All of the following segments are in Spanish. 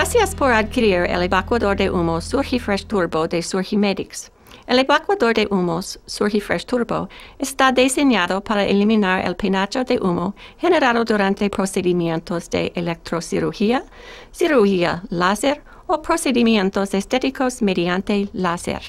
Gracias por adquirir el evacuador de humos Surgifresh Turbo de Surgimedics. El evacuador de humos Surgifresh Turbo está diseñado para eliminar el penacho de humo generado durante procedimientos de electrocirugía, cirugía láser o procedimientos estéticos mediante láser.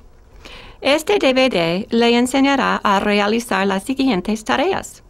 Este DVD le enseñará a realizar las siguientes tareas.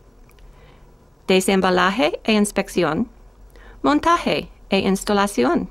Desembalaje e inspección, montaje e instalación,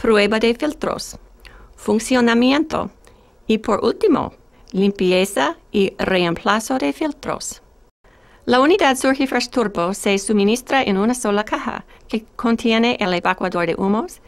prueba de filtros, funcionamiento y por último, limpieza y reemplazo de filtros. La unidad Surgifresh Turbo se suministra en una sola caja que contiene el evacuador de humos,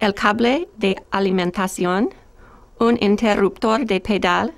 el cable de alimentación, un interruptor de pedal,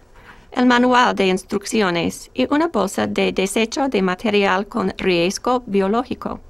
el manual de instrucciones y una bolsa de desecho de material con riesgo biológico.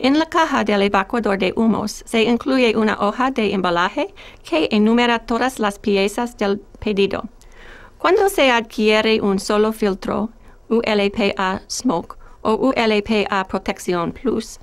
En la caja del evacuador de humos se incluye una hoja de embalaje que enumera todas las piezas del pedido. Cuando se adquiere un solo filtro, ULPA Smoke o ULPA Protección Plus,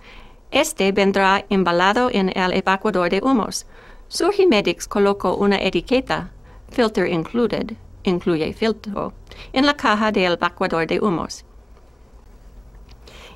este vendrá embalado en el evacuador de humos. Surgimedics colocó una etiqueta, Filter Included, incluye filtro, en la caja del evacuador de humos.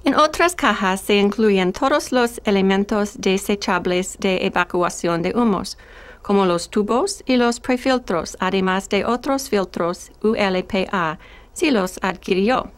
En otras cajas se incluyen todos los elementos desechables de evacuación de humos, como los tubos y los prefiltros, además de otros filtros ULPA, si los adquirió.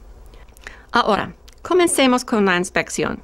Ahora, comencemos con la inspección.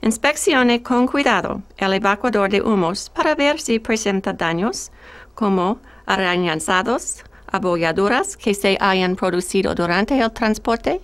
Inspeccione con cuidado el evacuador de humos para ver si presenta daños, como arañazados, abolladuras que se hayan producido durante el transporte,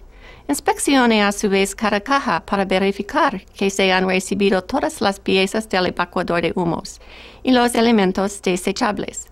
Inspeccione a su vez cada caja para verificar que se han recibido todas las piezas del evacuador de humos y los elementos desechables.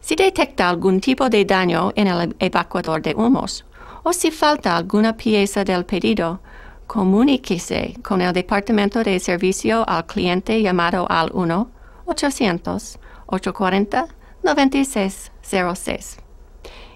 Si detecta algún tipo de daño en el evacuador de humos o si falta alguna pieza del pedido, comuníquese con el Departamento de Servicio al Cliente llamado al 1-800-840-9606.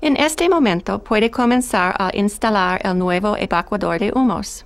En este momento puede comenzar a instalar el nuevo evacuador de humos.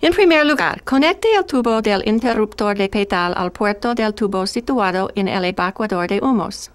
En primer lugar, conecte el tubo del interruptor de petal al puerto del tubo situado en el evacuador de humos.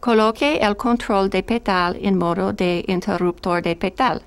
Coloque el control de petal en modo de interruptor de petal.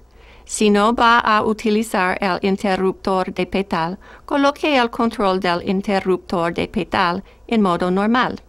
Si no va a utilizar el interruptor de petal, coloque el control del interruptor de petal en modo normal.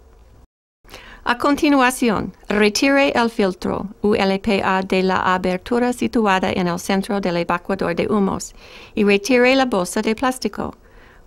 A continuación, retire el filtro ULPA de la abertura situada en el centro del evacuador de humos y retire la bolsa de plástico.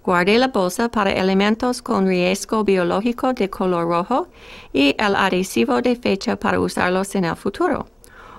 Guarde la bolsa para elementos con riesgo biológico de color rojo y el adhesivo de fecha para usarlos en el futuro.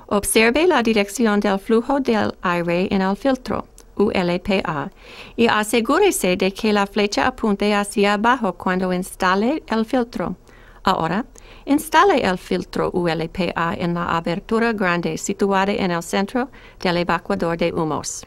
Observe la dirección del flujo del aire en el filtro. ULPA y asegúrese de que la flecha apunte hacia abajo cuando instale el filtro. Ahora, Instale el filtro ULPA en la abertura grande situada en el centro del evacuador de humos.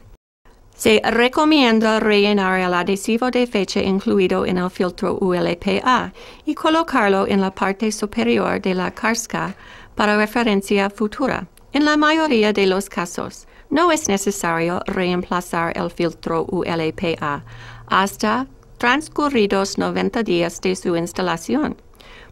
Se recomienda rellenar el adhesivo de fecha incluido en el filtro ULPA y colocarlo en la parte superior de la casca para referencia futura. En la mayoría de los casos, no es necesario reemplazar el filtro ULPA hasta transcurridos 90 días de su instalación.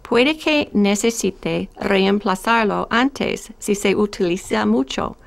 Puede que necesite reemplazarlo antes si se utiliza mucho,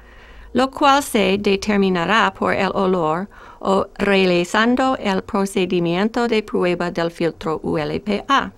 lo cual se determinará por el olor o realizando el procedimiento de prueba del filtro ULPA.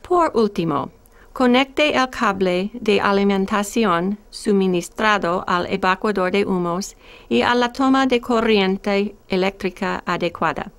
Por último, conecte el cable de alimentación suministrado al evacuador de humos y a la toma de corriente eléctrica adecuada.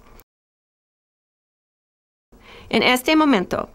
En este momento,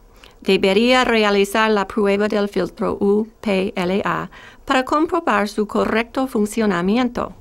debería realizar la prueba del filtro UPLA para comprobar su correcto funcionamiento.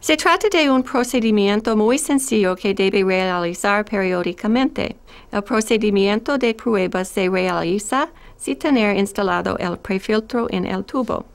Se trata de un procedimiento muy sencillo que debe realizar periódicamente. El procedimiento de prueba se realiza sin tener instalado el prefiltro en el tubo.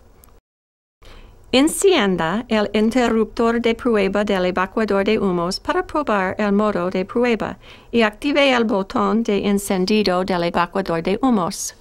Encienda el interruptor de prueba del evacuador de humos para probar el modo de prueba y active el botón de encendido del evacuador de humos.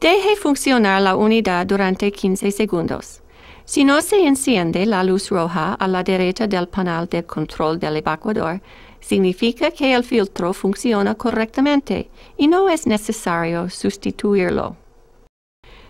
Deje funcionar la unidad durante 15 segundos. Si no se enciende la luz roja a la derecha del panel de control del evacuador, significa que el filtro funciona correctamente y no es necesario sustituirlo.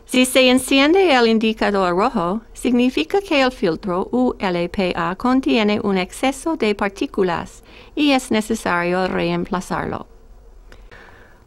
Si se enciende el indicador rojo, significa que el filtro ULPA contiene un exceso de partículas y es necesario reemplazarlo.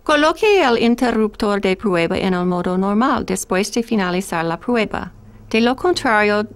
Coloque el interruptor de prueba en el modo normal después de finalizar la prueba. De lo contrario,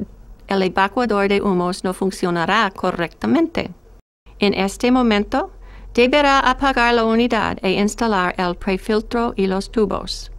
el evacuador de humos no funcionará correctamente. En este momento, deberá apagar la unidad e instalar el prefiltro y los tubos.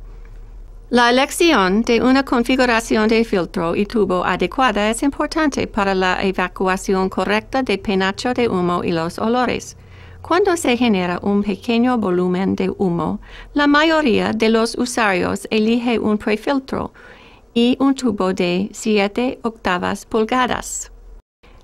La elección de una configuración de filtro y tubo adecuada es importante para la evacuación correcta de penacho de humo y los olores. Cuando se genera un pequeño volumen de humo, la mayoría de los usuarios elige un prefiltro y un tubo de 7 octavas pulgadas.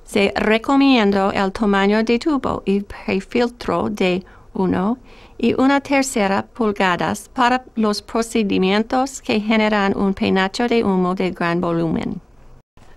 Se recomienda el tamaño de tubo y prefiltro de 1 y una tercera pulgadas para los procedimientos que generan un penacho de humo de gran volumen.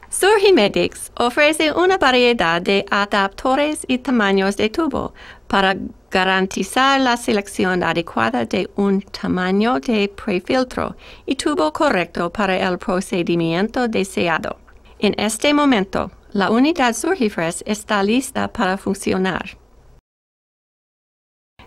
Surgimedics ofrece una variedad de adaptores y tamaños de tubo para garantizar la selección adecuada de un tamaño de prefiltro y tubo correcto para el procedimiento deseado. En este momento, la unidad Surgifresh está lista para funcionar.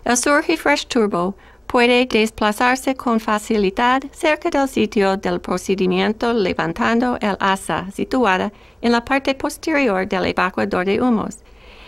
El Surgifresh Turbo puede desplazarse con facilidad cerca del sitio del procedimiento levantando el asa situada en la parte posterior del evacuador de humos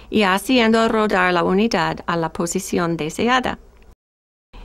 y haciendo rodar la unidad a la posición deseada.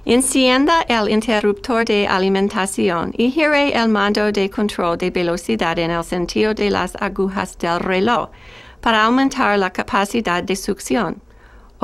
Encienda el interruptor de alimentación y gire el mando de control de velocidad en el sentido de las agujas del reloj para aumentar la capacidad de succión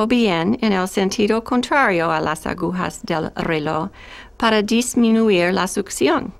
o bien en el sentido contrario a las agujas del reloj para disminuir la succión.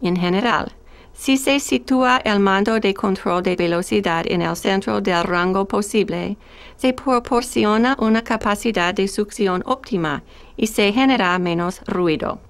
En general, si se sitúa el mando de control de velocidad en el centro del rango posible, se proporciona una capacidad de succión óptima y se genera menos ruido.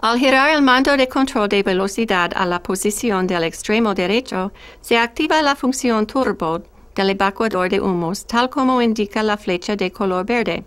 Al girar el mando de control de velocidad a la posición del extremo derecho, se activa la función turbo del evacuador de humos, tal como indica la flecha de color verde.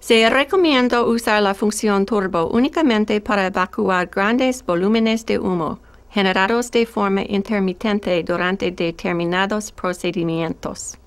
Se recomienda usar la función turbo únicamente para evacuar grandes volúmenes de humo, generados de forma intermitente durante determinados procedimientos.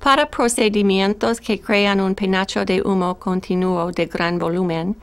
Para procedimientos que crean un penacho de humo continuo de gran volumen,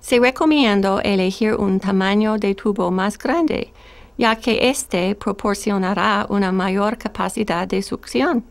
se recomienda elegir un tamaño de tubo más grande, ya que éste proporcionará una mayor capacidad de succión.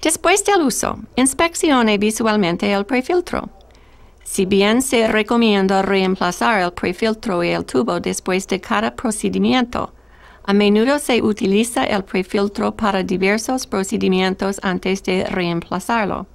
Después del uso, inspeccione visualmente el prefiltro. Si bien se recomienda reemplazar el prefiltro y el tubo después de cada procedimiento, a menudo se utiliza el prefiltro para diversos procedimientos antes de reemplazarlo.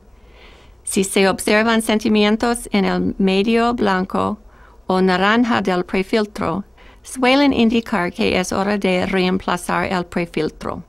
Si se observan sentimientos en el medio blanco o naranja del prefiltro, suelen indicar que es hora de reemplazar el prefiltro.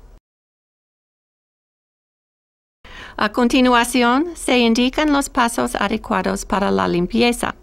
A continuación, se indican los pasos adecuados para la limpieza.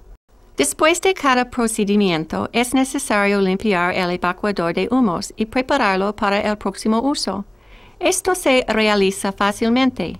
Después de cada procedimiento, es necesario limpiar el evacuador de humos y prepararlo para el próximo uso. Esto se realiza fácilmente,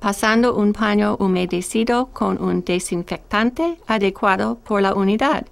pasando un paño humedecido con un desinfectante adecuado por la unidad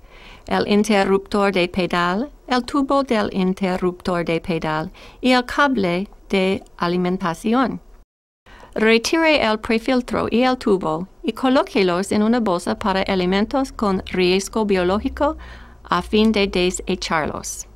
el interruptor de pedal, el tubo del interruptor de pedal y el cable de alimentación. Retire el prefiltro y el tubo y colóquelos en una bolsa para elementos con riesgo biológico a fin de desecharlos.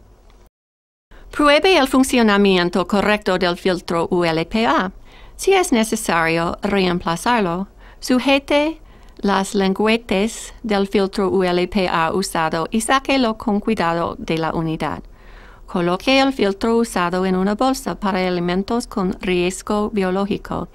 Pruebe el funcionamiento correcto del filtro ULPA. Si es necesario reemplazarlo, sujete las lengüetes del filtro ULPA usado y sáquelo con cuidado de la unidad. Coloque el filtro usado en una bolsa para elementos con riesgo biológico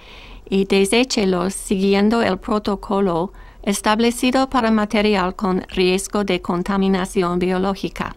y deséchelos siguiendo el protocolo establecido para material con riesgo de contaminación biológica.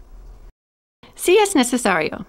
Si es necesario,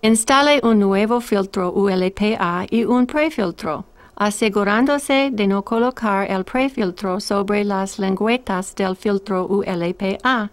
instale un nuevo filtro ULPA y un prefiltro asegurándose de no colocar el prefiltro sobre las lengüetas del filtro ULPA.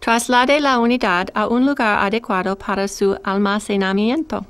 Traslade la unidad a un lugar adecuado para su almacenamiento.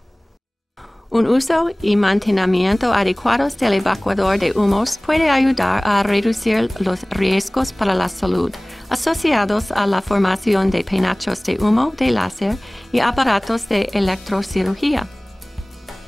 Un uso y mantenimiento adecuados del evacuador de humos puede ayudar a reducir los riesgos para la salud asociados a la formación de penachos de humo de láser y aparatos de electrocirugía.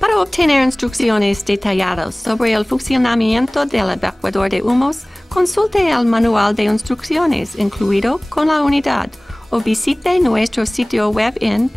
Para obtener instrucciones detalladas sobre el funcionamiento del evacuador de humos, consulte el manual de instrucciones incluido con la unidad o visite nuestro sitio web en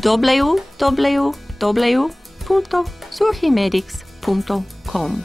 www.surgimedics.com.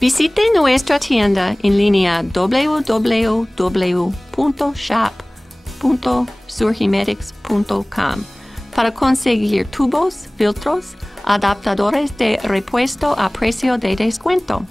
Visite nuestra tienda en línea www.shop.surgimedics.com para conseguir tubos, filtros, adaptadores de repuesto a precio de descuento.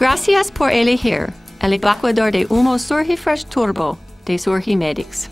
Gracias por elegir el evacuador de humo Surgifresh Turbo de Surgimedics.